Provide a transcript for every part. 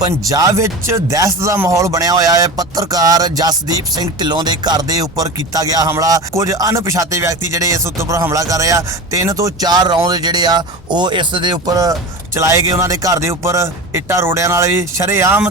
ਪੰਜਾਬ ਵਿੱਚ ਦਹਿਸ਼ਤ ਦਾ ਮਾਹੌਲ ਬਣਿਆ ਹੋਇਆ ਹੈ। ਪੱਤਰਕਾਰ ਜਸਦੀਪ ਸਿੰਘ ਢਿੱਲੋਂ ਦੇ ਘਰ ਦੇ ਉੱਪਰ ਕੀਤਾ ਗਿਆ ਹਮਲਾ। ਕੁਝ ਅਣਪਛਾਤੇ ਵਿਅਕਤੀ ਜਿਹੜੇ ਇਸ ਉੱਤੇ ਉੱਪਰ ਹਮਲਾ ਕਰ ਰਹੇ ਆ। ਤਿੰਨ ਤੋਂ ਚਾਰ ਰੌਂਦ ਜਿਹੜੇ ਆ, ਉਹ ਇਸ ਦੇ ਉੱਪਰ ਚਲਾਏ ਗਏ। ਉਹਨਾਂ ਦੇ ਘਰ ਦੇ ਉੱਪਰ ਇੱਟਾਂ, ਰੋੜਿਆਂ ਨਾਲ ਵੀ ਸ਼ਰੇਆਮ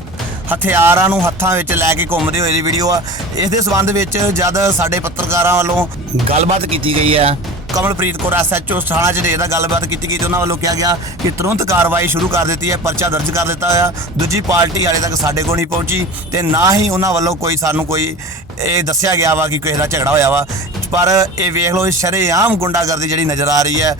ਹਥਿਆਰਾਂ ਨੂੰ ਹੱਥਾਂ ਵਿੱਚ ਲੈ ਕੇ ਘੁੰਮਦੇ ਹੋਏ ਦੀ ਵੀਡੀਓ ਆ। ਇਸ ਦੇ ਸਬੰਧ ਵਿੱਚ ਜਦ ਸਾਡੇ ਪੱਤਰਕਾਰਾਂ ਵੱਲੋਂ ਗੱਲਬਾਤ ਕੀਤੀ ਗਈ ਹੈ ਕਮਲਪ੍ਰੀਤ ਕੌਰ ਐਸਐਚਓ ਥਾਣਾ ਜਿਹੜੇ ਦਾ ਗੱਲਬਾਤ ਕੀਤੀ ਗਈ ਤੇ ਉਹਨਾਂ ਵੱਲੋਂ ਕਿਹਾ ਗਿਆ ਕਿ ਤੁਰੰਤ ਕਾਰਵਾਈ ਸ਼ੁਰੂ ਕਰ ਦਿੱਤੀ ਹੈ, ਪਰਚਾ ਦਰਜ ਕਰ ਦਿੱਤਾ ਹੋਇਆ। ਦੂਜੀ ਪਾਰਟੀ ਹਾਲੇ ਤੱਕ ਸਾਡੇ ਕੋਲ ਨਹੀਂ ਪਹੁੰਚੀ ਤੇ ਨਾ ਹੀ ਉਹਨਾਂ ਵੱਲੋਂ ਕੋਈ ਸਾਨੂੰ ਕੋਈ ਇਹ ਦੱਸਿਆ ਗਿਆ ਵਾ ਕਿ ਕਿਸੇ ਦਾ ਝਗੜਾ ਹੋਇਆ ਵਾ। ਪਰ ਇਹ ਵੇਖ ਲਓ ਸ਼ਰੇਆਮ ਗੁੰਡਾਗਰਦੀ ਜਿਹੜੀ ਨਜ਼ਰ ਆ ਰਹੀ ਹੈ,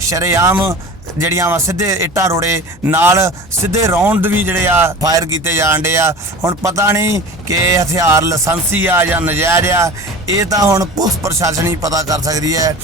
ਸ਼ਰੇਆਮ ਜਿਹੜੀਆਂ ਵਾ ਸਿੱਧੇ ਇੱਟਾਂ ਰੋੜੇ ਨਾਲ ਸਿੱਧੇ ਰੌਂਡ ਵੀ ਜਿਹੜੇ ਆ ਫਾਇਰ ਕੀਤੇ ਜਾਣ ਡੇ ਆ। ਹੁਣ ਪਤਾ ਨਹੀਂ ਕਿ ਹਥਿਆਰ ਲਾਇਸੈਂਸੀ ਆ ਜਾਂ ਨਜਾਇਜ਼ ਆ। ਇਹ ਤਾਂ ਹੁਣ ਪੁਲਿਸ ਪ੍ਰਸ਼ਾਸਨ ਹੀ ਪਤਾ ਕਰ ਸਕਦੀ ਹੈ।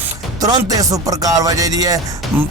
ਤੁਰੰਤ ਇਸ ਉੱਪਰ ਕਾਰਵਾਈ ਚਾਹੀਦੀ ਹੈ।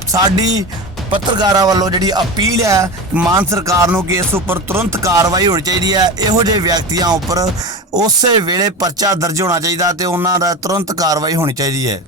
ਸਾਡੀ ਪੱਤਰਕਾਰਾਂ ਵੱਲੋਂ ਜਿਹੜੀ ਅਪੀਲ ਹੈ, ਮਾਨ ਸਰਕਾਰ ਨੂੰ ਕਿ ਇਸ ਉੱਪਰ ਤੁਰੰਤ ਕਾਰਵਾਈ ਹੋਣੀ ਚਾਹੀਦੀ ਹੈ। ਇਹੋ ਜਿਹੇ ਵਿਅਕਤੀਆਂ ਉੱਪਰ ਉਸੇ ਵੇਲੇ ਪਰਚਾ ਦਰਜ ਹੋਣਾ ਚਾਹੀਦਾ ਤੇ ਉਹਨਾਂ ਦਾ ਤੁਰੰਤ ਕਾਰਵਾਈ ਹੋਣੀ ਚਾਹੀਦੀ ਹੈ।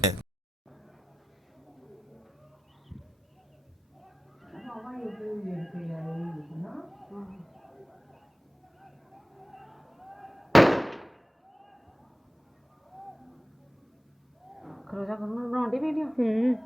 ਖਰੋਜਾ ਕਰਨ ਬਣਾਉਂਦੀ ਵੀਡੀਓ ਹੂੰ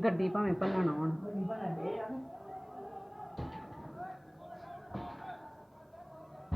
ਗੱਡੀ ਭਾਵੇਂ ਭੰਨਣਾ ਹੁਣ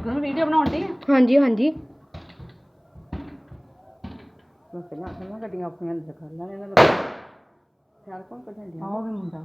ਗਨ ਵੀਡੀਓ ਬਣਾਉਂਦੀ ਹੈ ਹਾਂਜੀ ਹਾਂਜੀ ਮੈਂ ਪਹਿਲਾਂ ਆਖਿਆ ਗੱਡੀਆਂ ਆਪਣੀਆਂ ਅੰਦਰ ਕਰ ਲੈਣੇ ਇਹਨਾਂ ਦਾ ਖਿਆਲ ਕੌਣ ਕੱਢਣ ਦੀ ਆਹ ਵੀ ਮੁੰਡਾ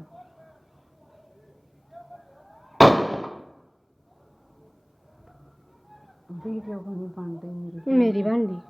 ਵੀਡੀਓ ਬਣੀ ਬਣਦੇ ਮੇਰੀ ਮੇਰੀ ਬਣਦੀ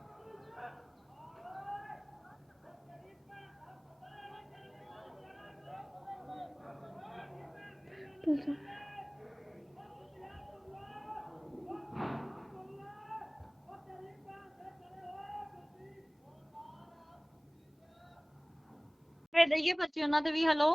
ਭੇਜ ਦਈਏ ਬੱਚੇ ਉਹਨਾਂ ਦੇ ਵੀ ਹੈਲੋ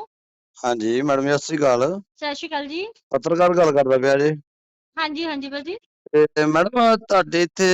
ਹਾਂਜੀ ਮੈਡਮ ਸਤਿ ਸ੍ਰੀ ਅਕਾਲ। ਸਤਿ ਸ਼੍ਰੀ ਅਕਾਲ ਜੀ। ਪੱਤਰਕਾਰ ਗੱਲ ਕਰਦਾ ਪਿਆ ਜੀ। ਹਾਂਜੀ ਹਾਂਜੀ ਬਾਜੀ ਤੇ ਮੈਡਮ ਤੁਹਾਡੇ ਇੱਥੇ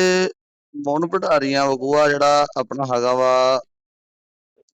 ਮੌਨ ਭਟਾਰੀਆਂ ਵਗੂਆ ਜਿਹੜਾ ਆਪਣਾ ਹੈਗਾ ਵਾ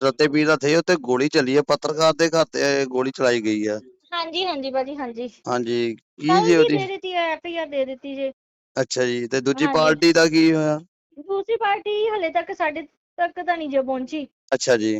ਰੱਤੇ ਪੀਰ ਦਾ ਥੇ ਉੱਤੇ ਗੋਲੀ ਚੱਲੀ ਹੈ ਪੱਤਰਕਾਰ ਦੇ ਘਰ ਤੇ ਗੋਲੀ ਚਲਾਈ ਗਈ ਹੈ ਹਾਂਜੀ ਹਾਂਜੀ ਬਾਜੀ ਹਾਂਜੀ। ਹਾਂਜੀ ਕੀ ਕੱਲ ਜੀ ਉਹਦੀ? ਦੇ ਦਿੱਤੀ ਹੈ ਐਫਆਈਆਰ ਦੇ ਦਿੱਤੀ ਜੇ। ਅੱਛਾ ਜੀ ਤੇ ਦੂਜੀ ਹਾਂਜੀ। ਪਾਰਟੀ ਦਾ ਕੀ ਹੋਇਆ? ਦੂਸਰੀ ਪਾਰਟੀ ਹਲੇ ਤੱਕ ਸਾਡੇ ਤੱਕ ਤਾਂ ਨਹੀਂ ਜੇ ਪਹੁੰਚੀ। ਅੱਛਾ ਜੀ।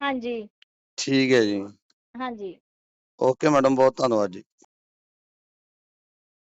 ਹਾਂਜੀ। ਠੀਕ ਹੈ ਜੀ। ਹਾਂਜੀ। ਓਕੇ ਮੈਡਮ ਬਹੁਤ ਧੰਨਵਾਦ ਜੀ।